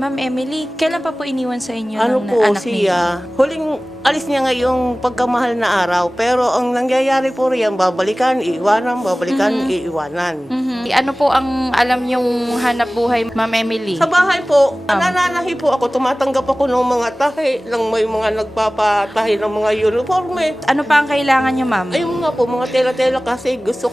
Ma'am Emily, kailan pa po iniwan sa inyo Ano ng po anak siya, huling alis niya ngayong pagkamahal na araw, pero ang nangyayari po riyan, babalikan, iiwanan, babalikan, iiwanan. Mhm. Ano po ang alam yung hanap buhay, Ma'am Emily? Sa bahay po, nananahi po ako, tumatanggap ako ng mga tahi, ng may mga nagpapatahi ng mga uniforme. Ano pa ang kailangan nyo, Ma'am? Ayun nga po, mga tela-tela kasi gusto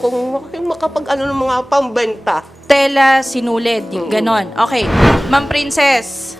kong makapag ano ng mga pambenta. Tela, sinulid, yung ganon. Okay. Ma'am Princess,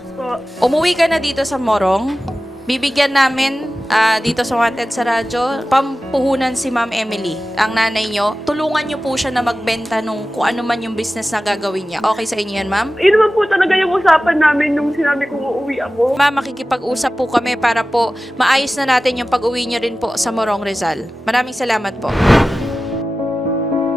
umuwi ka na dito sa Morong. Bibigyan namin ah, dito sa Wanted sa radyo, pampuhunan si Ma'am Emily, ang nanay nyo. Tulungan nyo po siya na magbenta nung kung ano man yung business na gagawin niya. Okay sa inyo yan, Ma'am? Yun naman po talaga yung usapan namin nung sinabi kong uuwi ako. Ma'am, makikipag-usap po kami para po maayos na natin yung pag-uwi nyo rin po sa Morong Rizal. Maraming salamat po.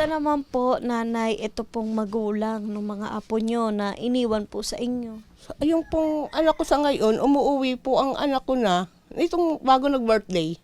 Kumusta naman po, nanay, ito pong magulang ng mga apo nyo na iniwan po sa inyo? Yung pong anak ko sa ngayon, umuwi po ang anak ko na, itong bago nag-birthday,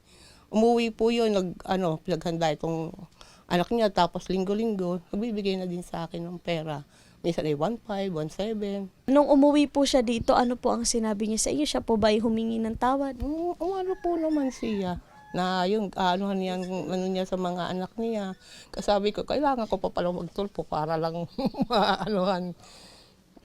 umuwi po yun, nag, ano, pinaghanda itong anak niya, tapos linggo-linggo, nagbibigay na din sa akin ng pera. Minsan ay 1.5, 1.7. Nung umuwi po siya dito, ano po ang sinabi niya sa inyo? Siya po ba ay humingi ng tawad? Um, ano po naman siya, na yung ano niya, ano niya sa mga anak niya. Kasabi ko, kailangan ko pa pala magtulpo para lang maanuhan.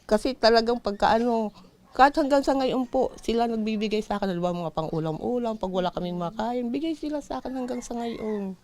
Kasi talagang pagka ano, kahit hanggang sa ngayon po, sila nagbibigay sa akin, halimbawa mga pang ulam-ulam, pag wala kaming makain, bigay sila sa akin hanggang sa ngayon.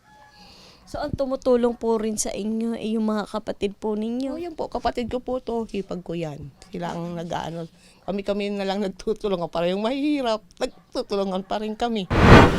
So, ang tumutulong po rin sa inyo ay yung mga kapatid po ninyo? yan po, kapatid ko po to, hipag ko yan. Sila ang nag-ano, kami-kami na lang nagtutulungan para yung mahirap, nagtutulungan pa rin kami.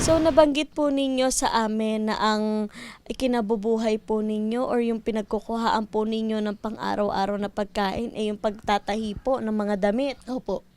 So, nabanggit po ninyo sa amin na ang ikinabubuhay po ninyo or yung pinagkukuhaan po ninyo ng pang-araw-araw na pagkain ay yung pagtatahi po ng mga damit. Opo.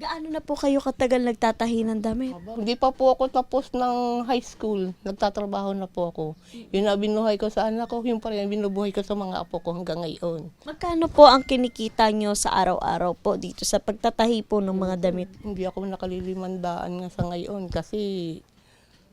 Gaano na po kayo katagal nagtatahi ng damit? Hindi pa po ako tapos ng high school. Nagtatrabaho na po ako. Yun na binuhay ko sa anak ko, yun pa rin ang binubuhay ko sa mga apo ko hanggang ngayon. Magkano po ang kinikita nyo sa araw-araw po dito sa pagtatahi po ng mga damit? Hindi ako nakalilimandaan nga sa ngayon kasi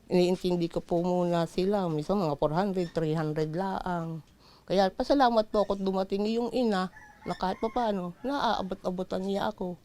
iniintindi ko po muna sila. Minsan mga 400, 300 laang. Kaya pasalamat po ako at dumating yung ina na kahit pa paano, naaabot-abotan niya ako.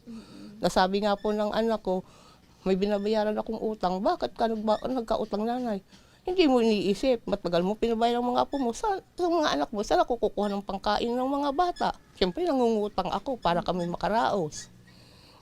Nasabi nga po ng anak ko, may binabayaran akong utang. Bakit ka nagba- nagkautang nanay? Hindi mo iniisip, matagal mo pinabayar ang mga apo mo, sa, sa mga anak mo, saan ako kukuha ng pangkain ng mga bata? Siyempre, nangungutang ako para kami makaraos.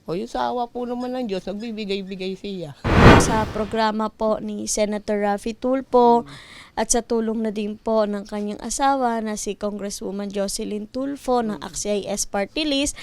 O yung sa po naman ng Diyos, nagbibigay-bigay siya. Sa programa po ni Senator Raffy Tulfo at sa tulong na din po ng kanyang asawa na si Congresswoman Jocelyn Tulfo ng AXIS Party List,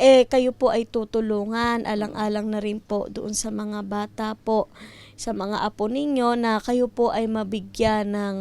eh kayo po ay tutulungan alang-alang na rin po doon sa mga bata po, sa mga apo ninyo na kayo po ay mabigyan ng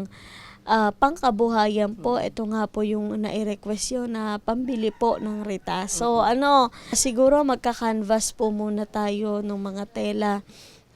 ah, pangkabuhayan po. Ito nga po yung nai-request yun na pambili po ng retaso. Ano, siguro magka-canvas po muna tayo ng mga tela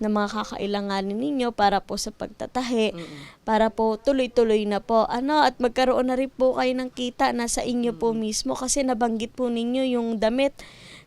na mga kakailanganin ninyo para po sa pagtatahi, para po tuloy-tuloy na po. Ano, at magkaroon na rin po kayo ng kita na sa inyo po mismo kasi nabanggit po ninyo yung damit.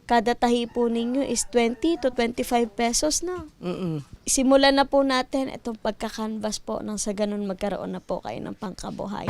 Kada tahi po ninyo is 20 to 25 pesos na Mm-mm. Simulan na po natin itong pagka-canvas po nang sa ganun magkaroon na po kayo ng pangkabuhay.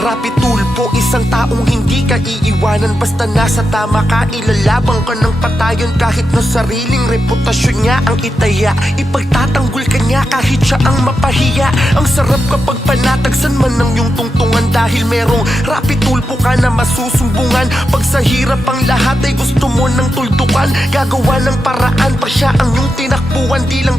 Rapid tulpo, isang taong hindi ka iiwanan. Basta nasa tama ka, ilalabang ka ng patayon. Kahit na sariling reputasyon niya ang itaya Ipagtatanggol ka niya kahit siya ang mapahiya. Ang sarap kapag panatagsan man ng iyong tungtungan Dahil merong rapid tulpo ka na masusumbungan. Pag sa hirap ang lahat ay gusto mo ng tuldukan Gagawa ng paraan pa siya ang iyong tinakbuhan. Di lang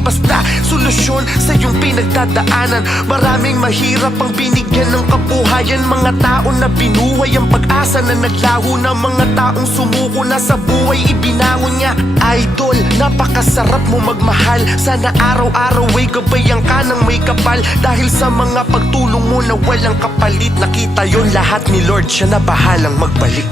basta solusyon sa iyong pinagdadaanan. Maraming mahirap ang binigyan ng kabuhayan. Mga tao na binuhay ang pag-asa na naglaho na Mga taong sumuko na sa buhay ibinangon niya Idol, napakasarap mo magmahal. Sana araw-araw ay gabayan ka ng may kapal. Dahil sa mga pagtulong mo na walang kapalit Nakita yon lahat ni Lord, siya na bahalang magbalik.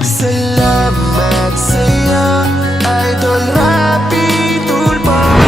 Salamat sa'yo, Idol Rapi Tulpo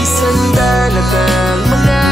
Isang dalat ang mga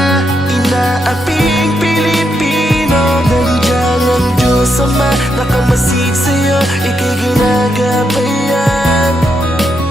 inaaping Pilipino. Nandiyan ang Diyos Ama Nakamasid sa'yo, ikay ginagabayan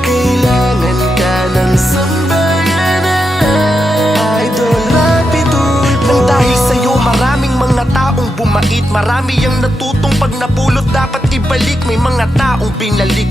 Kailangan ka ng sambayanan. Idol Rapitul Nang dahil sa'yo maraming mga taong bumait. Marami ang natutong pag napulot. Dapat ibalik May mga taong pinalik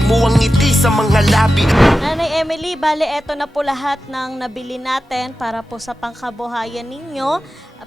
bale eto na po lahat ng nabili natin para po sa pangkabuhayan ninyo,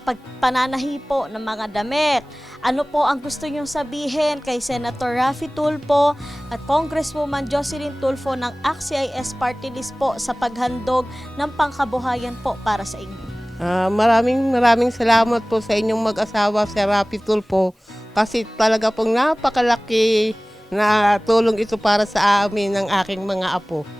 pag pananahi po ng mga damit. Ano po ang gusto nyong sabihin kay Senator Raffy Tulfo at Congresswoman Jocelyn Tulfo ng ACT-CIS Party List po sa paghandog ng pangkabuhayan po para sa inyo? Ah, maraming maraming salamat po sa inyong mag-asawa sa Rapi Tulpo kasi talaga pong napakalaki na tulong ito para sa amin ng aking mga apo.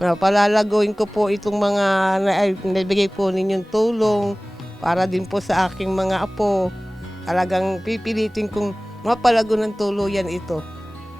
Na palalagoin ko po itong mga na, ay, nabigay po ninyong tulong para din po sa aking mga apo. Talagang pipilitin kong mapalago ng tuluyan ito.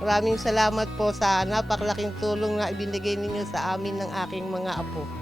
Maraming salamat po sa napakalaking tulong na ibinigay ninyo sa amin ng aking mga apo.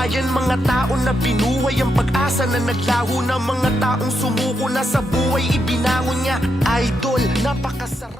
kabuhayan Mga tao na binuhay ang pag-asa na naglaho na Mga taong sumuko na sa buhay ibinangon niya Idol, napakasarap